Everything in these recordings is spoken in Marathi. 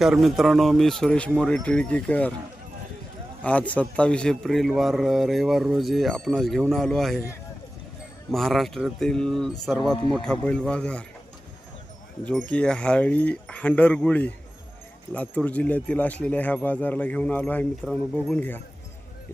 नमस्कार मित्रांनो मी सुरेश मोरे टिळकीकर. आज सत्तावीस एप्रिल वार रविवार रोजी आपणास घेऊन आलो आहे महाराष्ट्रातील सर्वात मोठा बैल बाजार जो की हाळी हांडरगुळी लातूर जिल्ह्यातील असलेल्या ह्या बाजाराला घेऊन आलो आहे. मित्रांनो बघून घ्या.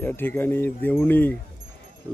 या ठिकाणी देवणी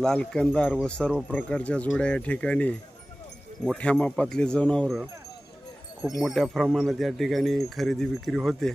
लाल कंदार व सर्व प्रकारच्या जोड्या या ठिकाणी मोठ्या मापातली जनावरं खूप मोठ्या प्रमाणात या ठिकाणी खरेदी विक्री होते.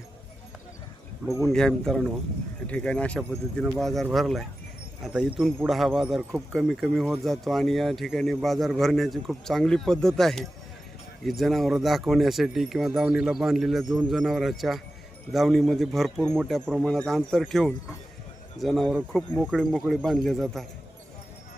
बघून घ्या मित्रांनो या ठिकाणी अशा पद्धतीनं बाजार भरला आहे आता इथून पुढं हा बाजार खूप कमी कमी होत जातो आणि या ठिकाणी बाजार भरण्याची खूप चांगली पद्धत आहे. की जनावरं दाखवण्यासाठी किंवा दावणीला बांधलेल्या दोन जनावरांच्या दावणीमध्ये भरपूर मोठ्या प्रमाणात अंतर ठेवून जनावरं खूप मोकळे मोकळे बांधले जातात.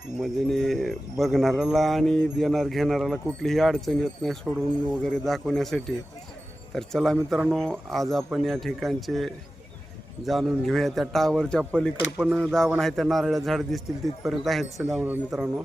म्हणजे बघणाऱ्याला आणि देणार घेणाऱ्याला कुठलीही अडचण येत नाही सोडून वगैरे दाखवण्यासाठी. तर चला मित्रांनो आज आपण या ठिकाणचे जाणून घेऊया. त्या टावरच्या पलीकडं पण दावण आहे त्या नारळ्या झाड दिसतील तिथपर्यंत आहेत सदावर मित्रांनो.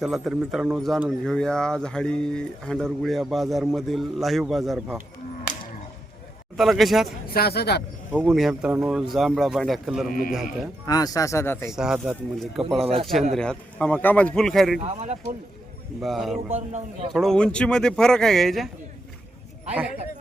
चला तर मित्रांनो जाणून घेऊया. आज हाडी हांडरगुळ्या बाजारमधील लाईव्ह बाजार भाव त्याला कशा आहात सहा सहा दात बघून घ्या मित्रांनो जांभळा बांड्या कलरमध्ये हात हा सहा सहा दात आहेत. सहा दात मध्ये कपाळाला चंद्र हात. आम्हा कामाची फुल खाय आम्हाला फुल. बर थोडं उंचीमध्ये फरक आहे का याच्या?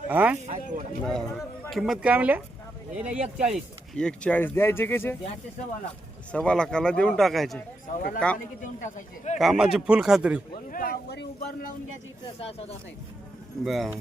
हा. बरं. किंमत काय म्हणल्या? एक चाळीस एक चाळीस द्यायचे कसे? द्याचे सव्वा लाख. सव्वा लाखाला देऊन टाकायचे. सव्वा लाख का- आले की देऊन टाकायचे? कामाची फुल खात्री. वरी उभारून लावून घ्यायचे इथं सहा सहा दात आहेत. बर.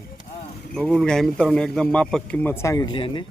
बघून घ्या मित्रांनो एकदम मापक किंमत सांगितली ते.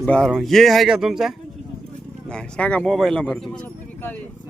बरं हे आहे का तुमचा नाही सांगा मोबाईल नंबर तुमचा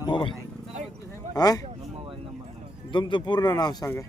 मोबाईल हा मोबाईल नंबर नाही. तुमचं पूर्ण नाव सांगा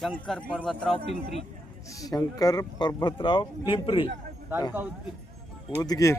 शंकर पर्वतराव पिंपरी शंकर पर्वतराव पिंपरी तालुका उदगीर.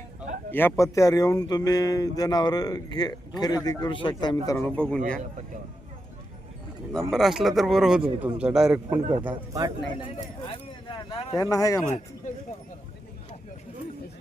या पत्त्यावर येऊन तुम्ही जनावर घे खरेदी करू शकता मित्रांनो बघून घ्या. नंबर असला तर बरं होतो तुमचा डायरेक्ट फोन करतात. पाठ नाही नंबर. त्यांना आहे का माहिती?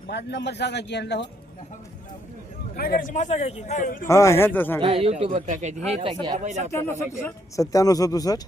माझा नंबर सांगा की यांना हो. हा ह्यांचा सांगा. युट्यूबवर टाकायचे हे घ्या सत्त्याण्णव सदुसष्ट?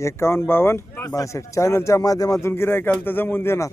एकावन्न बावन्न बासष्ट. चॅनलच्या माध्यमातून गिरायकाल तर जमून देणार.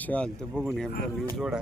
चालतं बघून घ्या मित्रांनो जोडा.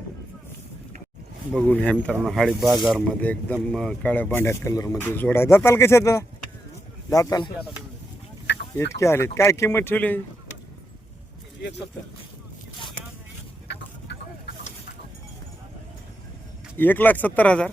बघून घ्या मित्रांनो हाळी बाजारमध्ये एकदम काळ्या बांड्या कलरमध्ये जोडा. जाताल दाताल कशा दादा? दाताल? इतके आलेत. काय किंमत ठेवली? एक लाख सत्तर हजार?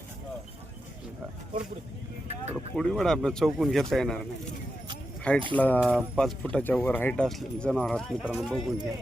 थोडं पुढे वडा चौकून घेता येणार नाही. हाईटला पाच फुटाच्या वर हाईट असलेली जनावरात मित्रांनो बघून घ्या.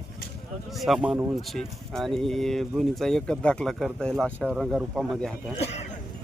समान उंची आणि दोन्हीचा एकच दाखला करता येईल अशा रंगारूपामध्ये हात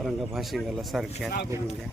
रंगा भाशिंगाला सारख्या आहेत बघून घ्या.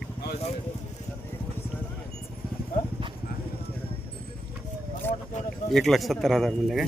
एक लाख सत्तर हजार म्हणले काय?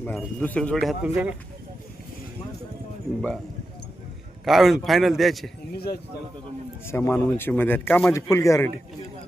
बरं दुसरे जोडे आहेत तुमच्याकडे बर. काय होईल? फायनल द्यायचे. समान उंचीमध्ये आहेत. कामाची फुल गॅरंटी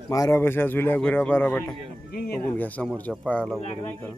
मारा बसा झुल्या घुऱ्या बारा बटा. बघून घ्या समोरच्या पायाला वगैरे मित्रांनो.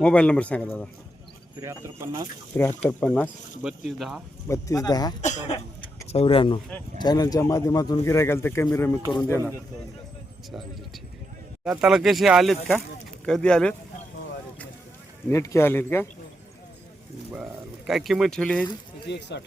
मोबाईल नंबर सांगा दादा. त्र्याहत्तर पन्नास. त्र्याहत्तर पन्नास. बत्तीस दहा. बत्तीस दहा. चौऱ्याण्णव. चॅनलच्या माध्यमातून गिरायकाल तर कमी रमी करून देणार. चालते ठीक आहे. दाताला कसे आलेत का? कधी आलेत? नेटके आलेत का? बरं. काय किंमत ठेवली ह्याची? एक साठ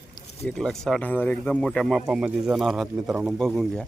एक लाख साठ हजार. एकदम मोठ्या मापामध्ये जनावर आहात मित्रांनो. बघून घ्या.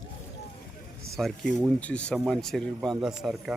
सारखी उंची समान शरीर बांधासारखा.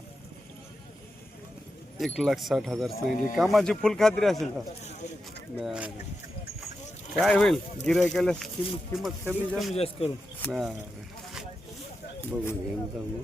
एक लाख साठ हजार सांगितली. कामाची फुल खात्री असेल का? बरं. काय होईल? गिरायकाला किंमत किंमत कमी जास्त? जास्त करून. बरं. बघून घ्या मित्रांनो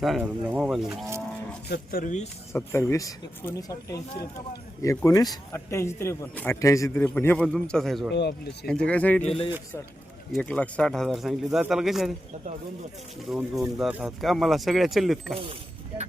सांगा तुमचा मोबाईल नंबर. सत्तर वीस. सत्तर वीस. एकोणीस अठ्ठ्याऐंशी त्रेपन्न. एकोणीस? अठ्ठ्याऐंशी त्रेपन्न. अठ्ठ्याऐंशी त्रेपन्न. हे पण तुमचाच आहे जोड हो आपले. यांचे काय सांगितले? एक साठ एक लाख साठ हजार सांगितले. दाताला कसे आले आता दोन दोन. दोन दोन दात आहेत का? मला सगळ्या चललेत का?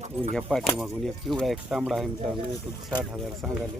बघून घ्या पाठीमागून एक पिवळा एक तांबडा आहे मित्रांनो. एक साठ हजार सांगाले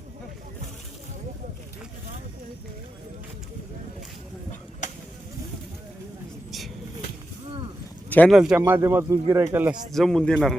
चॅनलच्या माध्यमातून गिरायकाला जमून देणार.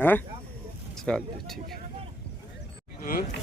हा? चालते ठीक आहे.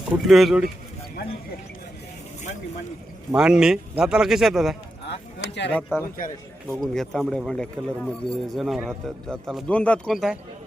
कुठली हो जोडी? मांडणी दाताला कशा दादा दाताला? बघून घ्या तांबड्या बांड्या कलरमध्ये जनावर राहतात. दाताला दोन दात कोणता आहे?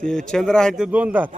ते चंद्र आहे ते दोन दात.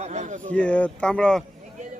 हे तांबडा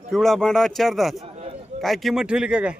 पिवळा बांडा चार दात. काय किंमत ठेवली का काय?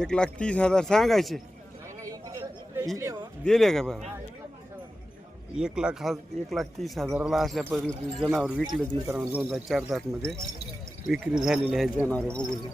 एक लाख तीस हजार सांगायचे. दिले का बाबा एक लाख हा एक लाख तीस हजाराला असल्या पद्धतीने जनावर विकलेत मित्रांनो दोन दात चार दातमध्ये विक्री झालेली आहे जनावर बघू द्या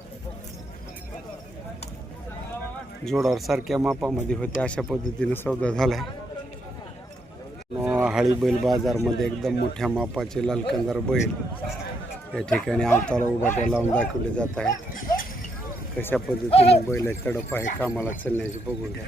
जोडावर सारख्या मापामध्ये होते अशा पद्धतीनं सौदा झाला आहे हाळी बैल बाजारमध्ये एकदम मोठ्या मापाचे लालकंदार बैल या ठिकाणी आवताला उभाट्या लावून दाखवले जात आहे. कशा पद्धतीने बैल आहे, तडप आहे कामाला चालण्याचे बघून घ्या.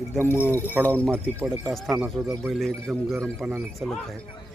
एकदम खोडावून माती पडत असताना सुद्धा बैल एकदम गरमपणाने चालत आहे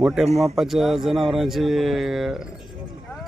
मोठ्या मापाच्या जनावरांची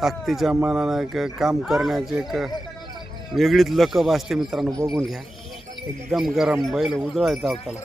ताकदीच्या मानानं एक काम करण्याची एक वेगळीच लकब असते मित्रांनो बघून घ्या. एकदम गरम बैल उजळायत धावताला.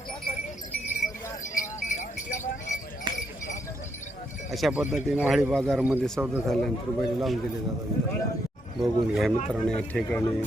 अशा पद्धतीने हाळी बाजारामध्ये सौदा झाल्यानंतर बैल लावून दिले जातात बघून घ्या मित्रांनो या ठिकाणी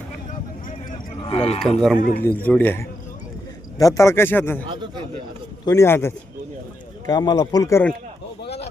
लालकंदारमधली जोडी आहे. दाताला कशा हातात दोन्ही हातात कामाला फुल करंट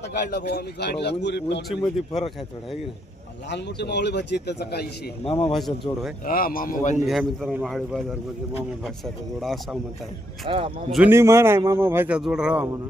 काढला भाऊ आम्ही काढला उंचीमध्ये फरक आहे थोडा आहे की नाही? लहान मोठे मावळे भाजी आहेत, त्याचा काही विषय मामा भाषेत जोड आहे हा मामा बघून घ्या मित्रांनो हाळी बाजारमध्ये मामा भाषाचा जोड असा मत आहे हा मामा जुनी म्हण आहे मामा भाषा जोड राहा म्हणून.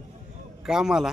कामाला.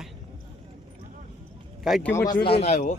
काय किंमत मामाच लहान ठेवली आहे हो.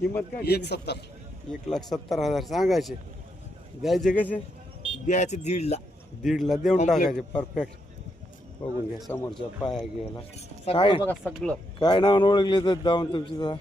किंमत काय एक सत्तर. एक लाख सत्तर हजार सांगायचे. द्यायचे कसे? द्यायचे दीडला. दीडला देऊन Complete. टाकायचे परफेक्ट बघून घ्या समोरच्या पाया गेला. काय? सगळं बघा सगळं. काय नाव ओळखले तर जाऊन तुमची जरा?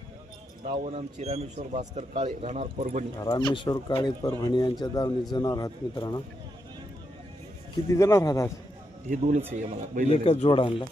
दावण आमची रामेश्वर भास्कर काळे राहणार परभणी. रामेश्वर काळे परभणी यांच्या दावणी जनावर आहात मित्रांनो. किती जनावर आहात आज? हे दोनच आहे मला बैल एकच जोड आणला.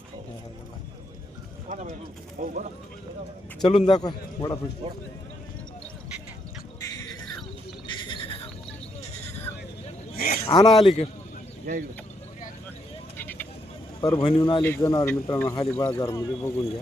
चलून दाखवा वडापीठ आणा आली का परभणीहून आले जनावर मित्रांनो हाली बाजारमध्ये बघून घ्या.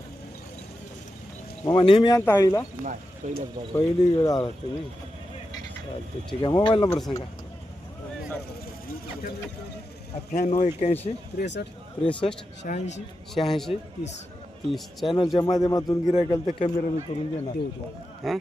मामा नेहमी आणता हाळीला? पहिली वेळ आला तुम्ही चालते ठीक आहे. मोबाईल नंबर सांगा. अठ्ठ्याण्णव एक्क्याऐंशी त्रेसष्ट त्रेसष्ट शहाऐंशी शहाऐंशी तीस. तीस. चॅनलच्या माध्यमातून गिरायकाल तर कमी रमी करून देणार. हा?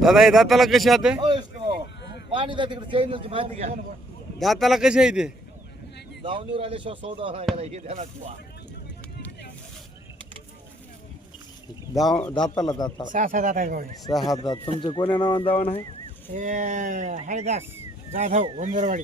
दादा हे दाताला कशी माहिती घ्या. दाताला कशी आहे ते दावणीवर आल्याशिवाय सौदा नाही गेला हे ध्यानात ठेवा. दाव दाताला दाताला सहा आठ आहे सहा दात तुमचे कोण्या नावाने दावा आहे? हे हरिदास जाधव वंदरवाडी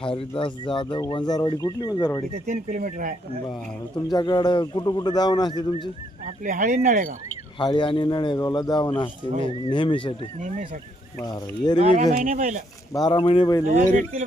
हरिदास जाधव वंजारवाडी. कुठली वंजारवाडी? इथे तीन किलोमीटर आहे. बरं. तुमच्याकडं कुठं कुठं दावण असते तुमची? आपली हळी नळेगाव. हाळी आणि नळेगावला दावण असते ने- नेहमीसाठी. नेहमीसाठी. बरं एरवी बारा महिने बैल. बारा महिने बैल एरवी भेटतील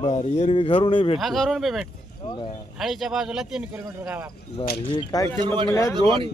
बरं एरवी घरूनही हा भेटते घरून बी भेटते बरं. हळीच्या बाजूला तीन किलोमीटर गाव. बरं हे काय किंमत म्हणजे दोन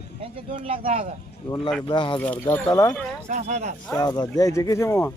दोन? लाख दहा हजार. दोन लाख दहा हजार. दाताला? सहा सात आठ सहा हजार. द्यायचे कसे मग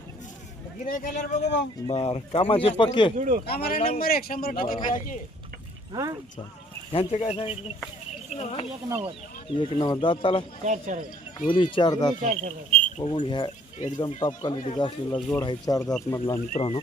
गिराय केल्यावर बघू भाऊ. बर कामाचे पक्के? नंबर एक शंभर टक्के हा? ह्यांचे काय सांगितलं? एक नव्वद. एक नऊ दाताला? चार चार दोन्ही चार दात. चार चार बघून घ्या. एकदम टॉप क्वालिटीचा असलेला जोड आहे चार दात मधला मित्रांनो.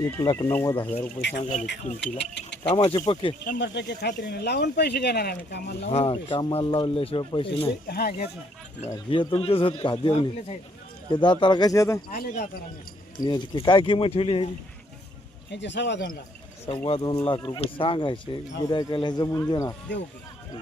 एक लाख नव्वद हजार रुपये सांगाले किमतीला. कामाचे पक्के? शंभर टक्के खात्रीने लावून पैसे घेणार आम्ही. कामाला लावून हा कामाला लावल्याशिवाय पैसे नाही. हा घेत नाही. बरं, हे तुमचेच आहेत का? देवणी आपलेच आहेत. हे दाताला कसे आहेत? आले जातात आम्ही याची की काय किंमत ठेवली ह्याची यांचे सव्वा दोन लाख. सव्वा दोन लाख रुपये सांगायचे. गिरायकाला जमून देणार. देऊ की.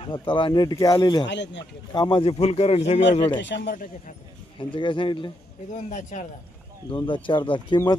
दाताला नेटके आलेले आहेत. आलेत नाही कामाचे फुल करंट सगळ्या शंभर जोड्या. टक्के शंभर टक्के खात्री. ह्यांचे काय सांगितले? हे दोन दहा चार दहा दोनदा चार दात किंमत?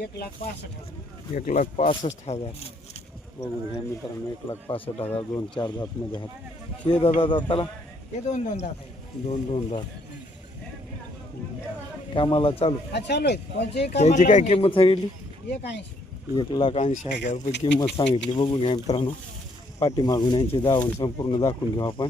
एक लाख पासष्ट हजार. एक लाख पासष्ट हजार. बघून घ्या मित्रांनो एक लाख पासष्ट हजार दोन चार दातमध्ये आहात हे दादा दाताला? हे दोन दोन दात आहे दोन दोन दात. कामाला चालू. हा चालू आहेत. कोणचे याची काय किंमत सांगितली? एक ऐंशी. एक लाख ऐंशी हजार रुपये किंमत सांगितली. बघून घ्या मित्रांनो. पाठीमागून यांची दावण संपूर्ण दाखवून घेऊ आपण.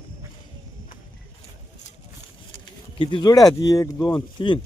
किती जोड्या आहेत? एक दोन तीन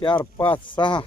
चार पाच सहा.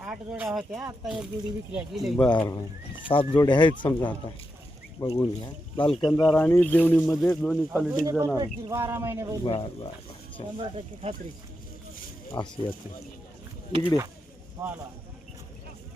आठ जोड्या होत्या आता एक जोडी विकल्या गेली. बर बर. सात जोडे आहेत समजा आता. बघून घ्या. लालकंदार आणि देवणीमध्ये दोन्ही क्वालिटी जाणार. भेटतील बारा महिने बर बर शंभर टक्के खात्री. असं येते इकडे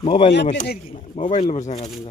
मोबाईल नंबर आपलेच आहेत की? मोबाईल नंबर सांगा तुमचा.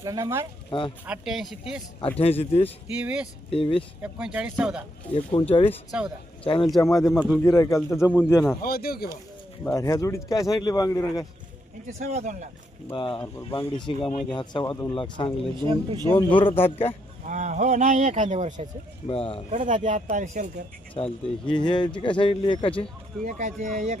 आपला नंबर हां. अठ्ठ्याऐंशी तीस अठ्ठ्याऐंशी तीस तेवीस तेवीस एकोणचाळीस चौदा. एकोणचाळीस चौदा. चॅनलच्या माध्यमातून गिरायकाला तर जमून देणार. हो देऊ की भाऊ. बर ह्या जोडीत काय सांगितले बांगडी रंगास यांचे सव्वा दोन लाख. बर बर बांगडी शिंगामध्ये हात सव्वा दोन लाख सांगले. दोन दोन धुरत आहात का? हा, हो नाही एखाद्या वर्षाचे. बर. कडे जाते आता शेलकर. चालते ही ह्याची काय सांगितली एकाची? ती एकाचे एक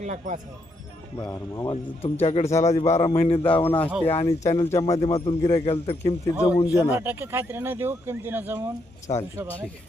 लाख पाच हजार. बर मामा तुमच्याकडे सालाची बारा महिने दावणं असते आणि चॅनलच्या माध्यमातून गिरायकाला तर किमती जमून शंभर देणार टक्के खात्रीनं देऊ किमतीनं जमून. ठीक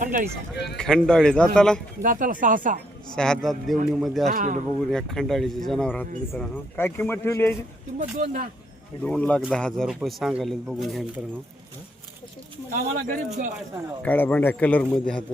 खंडाळीचा? खंडाळी दाताला दाताला सहा सहा सहा दात देवणीमध्ये असलेलं बघून या खंडाळीचे जनावर आहात मित्रांनो. काय किंमत ठेवली याची? किंमत दोन दहा. दोन लाख दहा हजार रुपये सांगायला बघून घ्या मित्रांनो. गरीब काळ्या भांड्या कलरमध्ये हात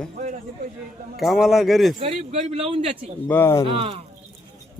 कामाला गरीब. गरीब गरीब लावून द्यायची. बर.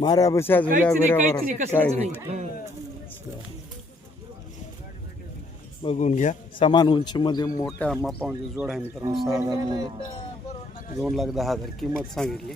माऱ्या बस्या झुल्या नाही, काय नाही. बघून घ्या. समान उंचीमध्ये मोठ्या मापामध्ये जोड आहे मित्रांनो सहा हजार दोन लाख दहा हजार किंमत सांगितली.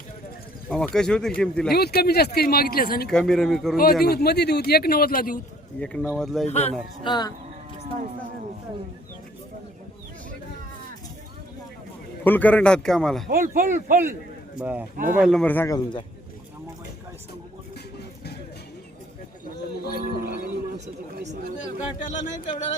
मामा कशी होतील किमतीला? देऊत कमी जास्त काही मागितल्यास आणि? कमी रमी करून हो द्या देऊत मध्ये देऊत एक नव्वदला देऊत. ना एक नव्वदलाही देणार. हा. फुल करंट आहात का आम्हाला फुल फुल फुल बर मोबाईल नंबर सांगा तुमचा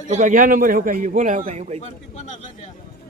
हो का घ्या नंबर हो काय बोला हो काय हो काय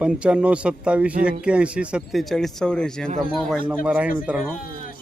पंच्याण्णव सत्तावीस एक्क्याऐंशी सत्तेचाळीस चौऱ्याऐंशी यांचा मोबाईल नंबर आहे मित्रांनो.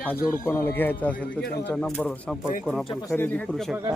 हा जोड कोणाला घ्यायचा असेल तर त्यांच्या नंबरवर संपर्क करून आपण खरेदी करू शकता.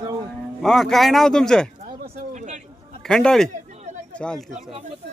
मामा काय नाव तुमचं? खंडाळी. चालते चालते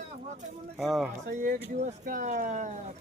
हा हा. एक दिवस का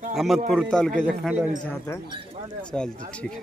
का अहमदपूर तालुक्याच्या खंडाळीचा हात आहे. चालते ठीक आहे.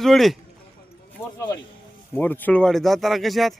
जोडी. मोरचुळवाडी. दाताला कशी आहात?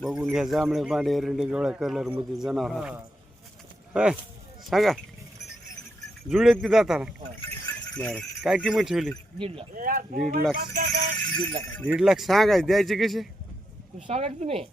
बघून घ्या जांभळे बांडे एरंडे कलरमध्ये जनावर सांगा. जुळेत की दाताला बरं. काय किंमत ठेवली? दीड लाख. दीड लाख. सांगाय द्यायचे कसे? तू सांगा तुम्ही.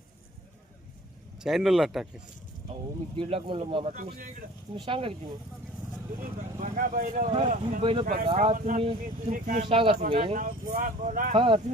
चॅनलला टाकायचे. दीड लाख म्हणलं मामा. तुम्ही सांगा की तुम्ही. हा, तुम्ही बैल बघा तुम्ही तुम्ही तुम्ही सांगा तुम्ही. हा तुम्ही